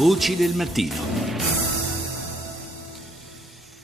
Voci del mattino.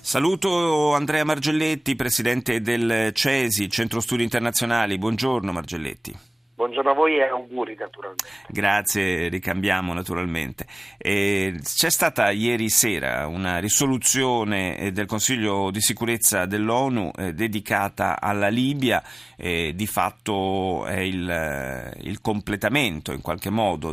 Saluto Andrea Margelletti, presidente del CESI, Centro Studi Internazionali. Buongiorno Margelletti. Buongiorno a voi e auguri naturalmente. Grazie, ricambiamo naturalmente. Eh, c'è stata ieri sera una risoluzione eh, del Consiglio di sicurezza dell'ONU eh, dedicata alla Libia, eh, di fatto è il, eh, il, completamento in qualche modo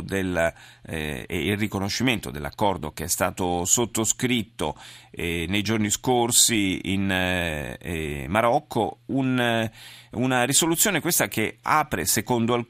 del, eh, e il riconoscimento dell'accordo che è stato sottoscritto nei giorni scorsi in Marocco, un, una risoluzione questa che apre secondo alcuni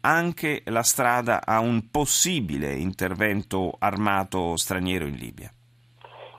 anche la strada a un possibile intervento armato straniero in Libia.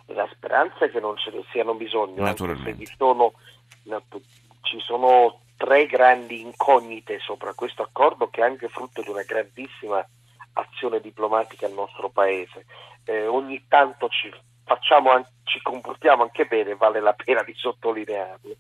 La speranza è che non ce ne siano bisogno, Naturalmente. Sono, ci sono tre grandi incognite sopra questo accordo che è anche frutto di una grandissima azione diplomatica al nostro paese. Eh, ogni tanto ci, facciamo, ci comportiamo anche bene, vale la pena di sottolinearlo.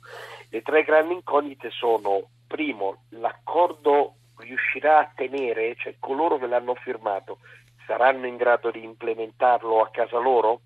Le tre grandi incognite sono, primo, l'accordo riuscirà a tenere, cioè coloro che l'hanno firmato saranno in grado di implementarlo a casa loro?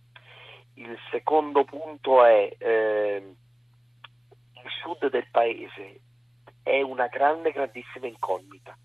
Il secondo punto è eh, il sud del paese è una grande, grandissima incognita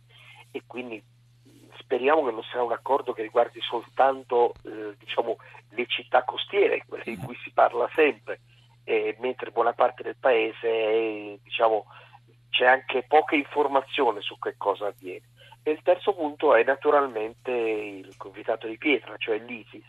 e quindi speriamo che non sarà un accordo che riguardi soltanto eh, diciamo, le città costiere, quelle di cui si parla sempre, eh, mentre buona parte del paese è, diciamo, c'è anche poca informazione su che cosa avviene. E il terzo punto è naturalmente il convitato di pietra, cioè l'ISIS,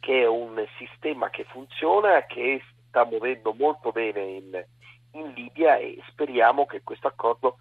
che è un sistema che funziona, che sta muovendo molto bene in, in Libia e speriamo che questo accordo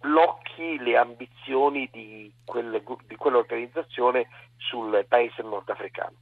blocchi le ambizioni di, quelle, di quell'organizzazione sul paese nordafricano.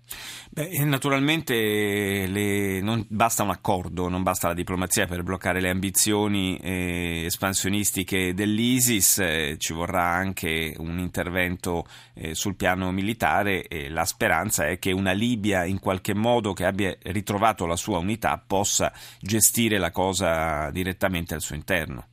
Beh, naturalmente le, non basta un accordo, non basta la diplomazia per bloccare le ambizioni eh, espansionistiche dell'ISIS, eh, ci vorrà anche un intervento eh, sul piano militare e la speranza è che una Libia in qualche modo che abbia ritrovato la sua unità possa gestire la cosa direttamente al suo interno.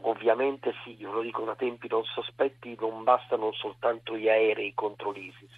Ovviamente sì, io lo dico da tempi non sospetti, non bastano soltanto gli aerei contro l'ISIS,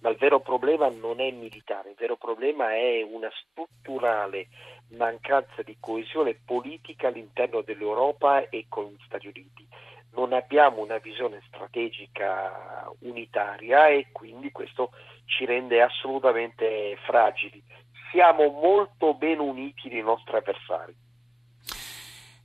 ma il vero problema non è militare, il vero problema è una strutturale mancanza di coesione politica all'interno dell'Europa e con gli Stati Uniti. Non abbiamo una visione strategica unitaria e quindi questo ci rende assolutamente fragili. Siamo molto ben uniti nei nostri avversari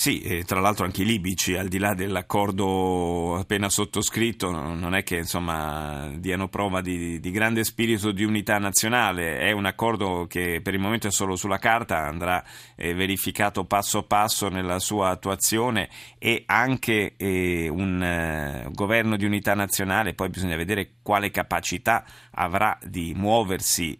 sì, tra l'altro anche i libici, al di là dell'accordo appena sottoscritto, non è che insomma, diano prova di, di, grande spirito di unità nazionale, è un accordo che per il momento è solo sulla carta, andrà eh, verificato passo passo nella sua attuazione e anche eh, un eh, governo di unità nazionale, poi bisogna vedere quale capacità avrà di muoversi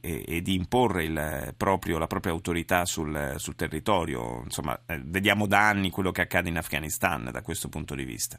e, e di imporre il, proprio, la propria autorità sul, sul territorio. Insomma, eh, vediamo da anni quello che accade in Afghanistan da questo punto di vista.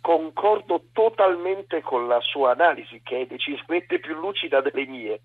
Concordo totalmente con la sua analisi, che è decisamente più lucida delle mie.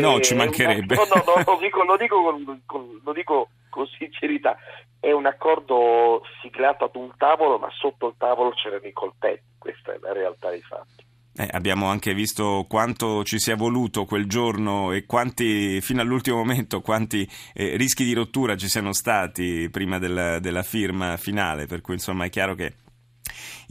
No, ci mancherebbe. No, no, no, lo dico, lo dico con, con, lo dico con sincerità. È un accordo siglato ad un tavolo, ma sotto il tavolo c'erano i coltelli. Questa è la realtà dei fatti. Eh, abbiamo anche visto quanto ci sia voluto quel giorno e quanti, fino all'ultimo momento, quanti eh, rischi di rottura ci siano stati prima della, della firma finale, per cui insomma è chiaro che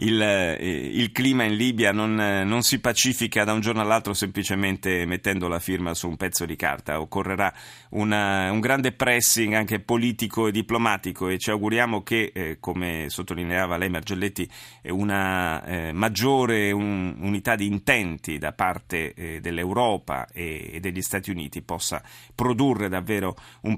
il, eh, il clima in Libia non, eh, non, si pacifica da un giorno all'altro semplicemente mettendo la firma su un pezzo di carta. Occorrerà una, un grande pressing anche politico e diplomatico e ci auguriamo che, eh, come sottolineava lei Margelletti, una eh, maggiore un, unità di intenti da parte eh, dell'Europa e, e, degli Stati Uniti possa produrre davvero un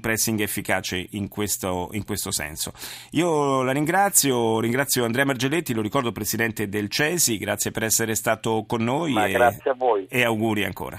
pressing efficace in questo, in questo senso. Io la ringrazio, ringrazio Andrea Margelletti, lo ricordo presidente del CESI, grazie per essere stato con noi. Ma e, grazie a voi. E auguri ancora.